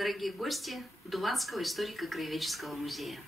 Дорогие гости Дуванского историко-краеведческого музея.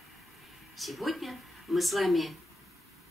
Сегодня мы с вами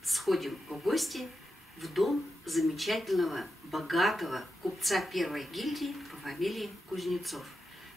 сходим в гости в дом замечательного, богатого купца первой гильдии по фамилии Кузнецов,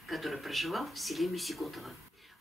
который проживал в селе Месиготово.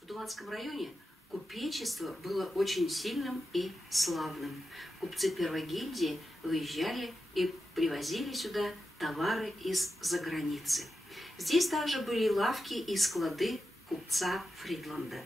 В Дуванском районе купечество было очень сильным и славным. Купцы первой гильдии выезжали и привозили сюда товары из-за границы. Здесь также были лавки и склады купца Фридланда.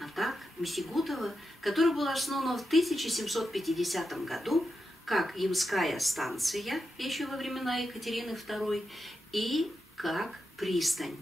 А так, Месигутова, которое было основано в 1750 году как Ямская станция, еще во времена Екатерины II, и как пристань.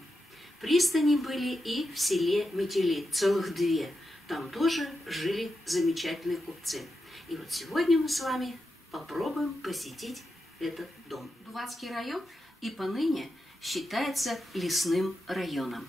Пристани были и в селе Метели, целых две. Там тоже жили замечательные купцы. И вот сегодня мы с вами попробуем посетить этот дом. Дуватский район и поныне – считается лесным районом.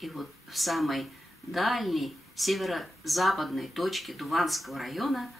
И вот в самой дальней северо-западной точке Дуванского района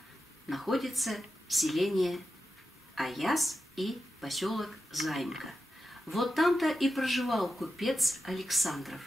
находится селение Аяс и поселок Займка. Вот там-то и проживал купец Александров.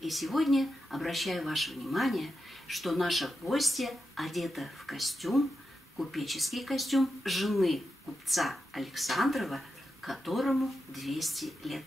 И сегодня обращаю ваше внимание, что наша гостья одета в костюм, купеческий костюм жены купца Александрова, которому 200 лет.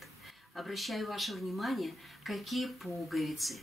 Обращаю ваше внимание, какие пуговицы,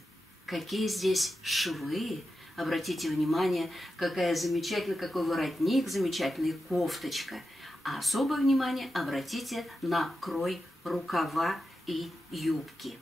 какие здесь швы. Обратите внимание, какая замечательная, какой воротник, замечательная кофточка. А особое внимание обратите на крой рукава и юбки.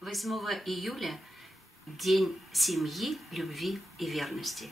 8 июля – день семьи, любви и верности.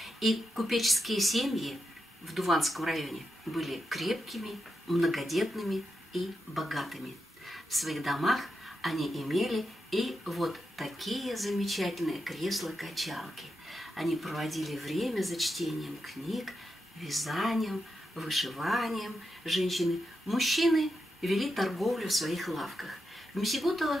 И купеческие семьи в Дуванском районе были крепкими, многодетными и богатыми – в своих домах они имели и вот такие замечательные кресла-качалки. Они проводили время за чтением книг, вязанием, вышиванием женщины. Мужчины вели торговлю в своих лавках. В Месигутово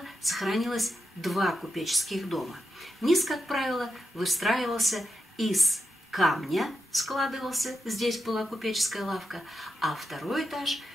сохранилось два купеческих дома. Низ, как правило, выстраивался из камня, складывался, здесь была купеческая лавка, а второй этаж –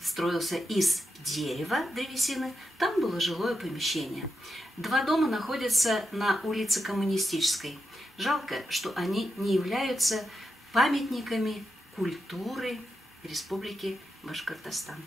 строился из дерева, древесины, там было жилое помещение. Два дома находятся на улице Коммунистической. Жалко, что они не являются памятниками культуры Республики Башкортостан.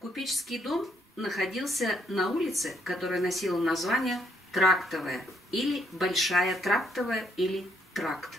Купеческий дом находился на улице, которая носила название Трактовая или Большая Трактовая или Тракт.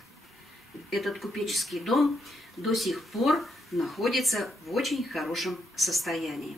Этот купеческий дом до сих пор находится в очень хорошем состоянии.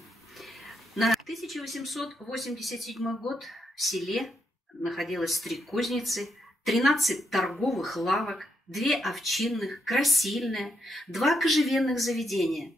На 1887 год в селе находилось три кузницы, 13 торговых лавок, две овчинных, красильная, два кожевенных заведения.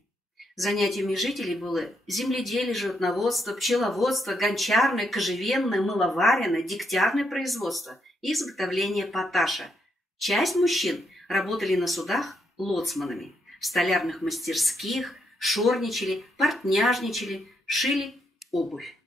Занятиями жителей было земледелие, животноводство, пчеловодство, гончарное, кожевенное, мыловаренное, дегтярное производство и изготовление поташа. Часть мужчин работали на судах лоцманами – в столярных мастерских, шорничали, портняжничали, шили обувь.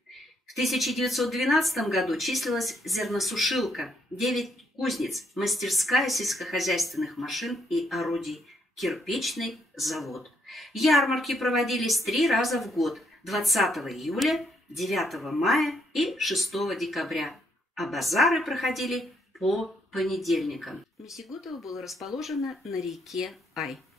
В 1912 году числилась зерносушилка, 9 кузнец, мастерская сельскохозяйственных машин и орудий, кирпичный завод. Ярмарки проводились три раза в год – 20 июля, 9 мая и 6 декабря, а базары проходили по понедельникам. Месигутово было расположено на реке Ай.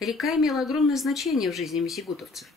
Река имела огромное значение в жизни месигутовцев.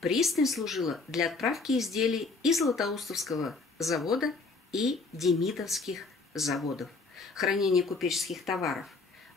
Пристань служила для отправки изделий из Златоустовского завода и Демидовских заводов, хранение купеческих товаров.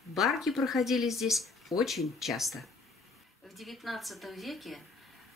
Барки проходили здесь очень часто. В XIX веке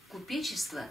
купечество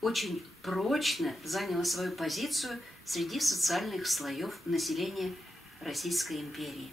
очень прочно заняло свою позицию среди социальных слоев населения Российской империи.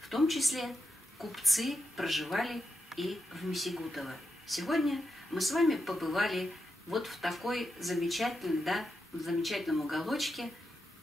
В том числе купцы проживали и в Месигутово. Сегодня мы с вами побывали вот в такой замечательной, да, в замечательном уголочке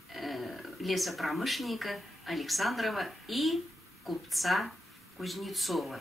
э, лесопромышленника Александрова и купца Кузнецова.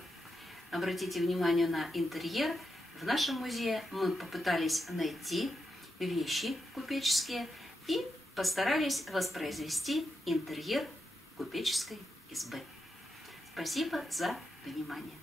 Обратите внимание на интерьер. В нашем музее мы попытались найти вещи купеческие и постарались воспроизвести интерьер купеческой избы. Спасибо за внимание.